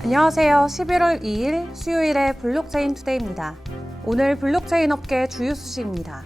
안녕하세요. 11월 2일 수요일의 블록체인 투데이입니다. 오늘 블록체인 업계 주요 소식입니다.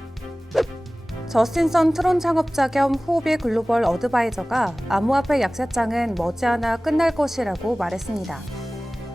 저스틴선 트론 창업자 겸 후오비 글로벌 어드바이저가 암호화폐 약세장은 머지않아 끝날 것이라고 말했습니다.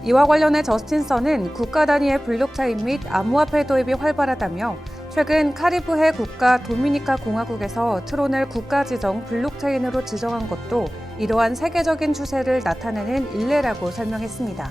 이와 관련해 저스틴선은 국가 단위의 블록체인 및 암호화폐 도입이 활발하다며 최근 카리브해 국가 도미니카 공화국에서 트론을 국가 지정 블록체인으로 지정한 것도 이러한 세계적인 추세를 나타내는 일례라고 설명했습니다.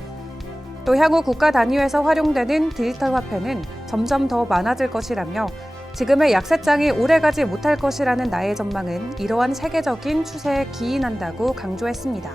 또 향후 국가 단위에서 활용되는 디지털 화폐는 점점 더 많아질 것이라며 지금의 약세장이 오래가지 못할 것이라는 나의 전망은 이러한 세계적인 추세에 기인한다고 강조했습니다.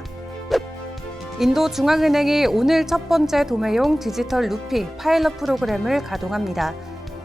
인도 중앙은행이 오늘 첫 번째 도매용 디지털 루피 파일럿 프로그램을 가동합니다.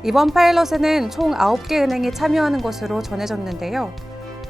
이번 파일럿에는 총 9개 은행이 참여하는 것으로 전해졌는데요.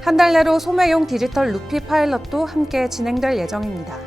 한 달 내로 소매용 디지털 루피 파일럿도 함께 진행될 예정입니다.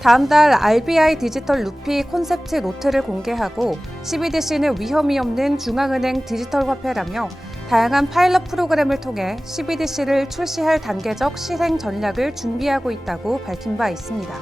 다음 달 RBI 디지털 루피 콘셉트 노트를 공개하고 CBDC는 위험이 없는 중앙은행 디지털 화폐라며 다양한 파일럿 프로그램을 통해 CBDC를 출시할 단계적 실행 전략을 준비하고 있다고 밝힌 바 있습니다.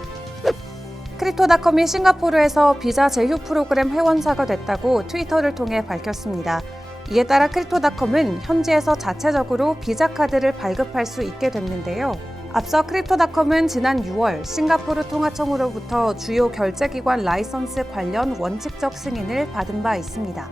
크립토닷컴이 싱가포르에서 비자 제휴 프로그램 회원사가 됐다고 트위터를 통해 밝혔습니다. 이에 따라 크립토닷컴은 현지에서 자체적으로 비자 카드를 발급할 수 있게 됐는데요. 앞서 크립토닷컴은 지난 6월 싱가포르 통화청으로부터 주요 결제기관 라이선스 관련 원칙적 승인을 받은 바 있습니다.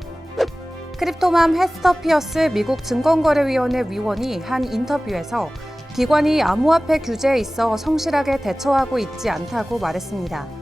크립토맘 헤스터 피어스 미국 증권거래위원회 위원이 한 인터뷰에서 기관이 암호화폐 규제에 있어 성실하게 대처하고 있지 않다고 말했습니다.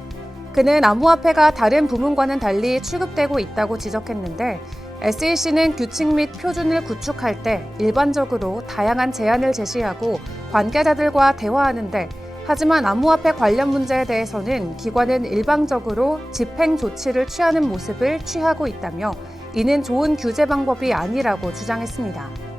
그는 암호화폐가 다른 부문과는 달리 취급되고 있다고 지적했는데 SEC는 규칙 및 표준을 구축할 때 일반적으로 다양한 제안을 제시하고 관계자들과 대화하는데 하지만 암호화폐 관련 문제에 대해서는 기관은 일방적으로 집행 조치를 취하는 모습을 취하고 있다며 이는 좋은 규제 방법이 아니라고 주장했습니다.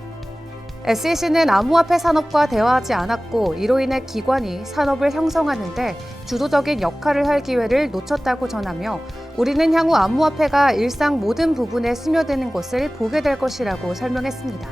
SEC는 암호화폐 산업과 대화하지 않았고 이로 인해 기관이 산업을 형성하는데 주도적인 역할을 할 기회를 놓쳤다고 전하며 우리는 향후 암호화폐가 일상 모든 부분에 스며드는 것을 보게 될 것이라고 설명했습니다.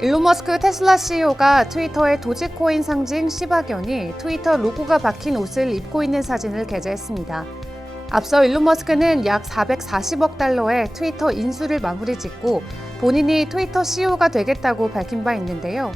일론 머스크 테슬라 CEO가 트위터의 도지코인 상징 시바견이 트위터 로고가 박힌 옷을 입고 있는 사진을 게재했습니다. 앞서 일론 머스크는 약 440억 달러의 트위터 인수를 마무리 짓고 본인이 트위터 CEO가 되겠다고 밝힌 바 있는데요.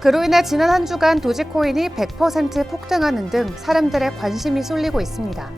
그로 인해 지난 한 주간 도지코인이 100% 폭등하는 등 사람들의 관심이 쏠리고 있습니다.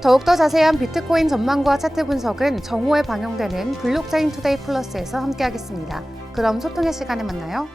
더욱더 자세한 비트코인 전망과 차트 분석은 정오에 방영되는 블록체인 투데이 플러스에서 함께하겠습니다. 그럼 소통의 시간에 만나요.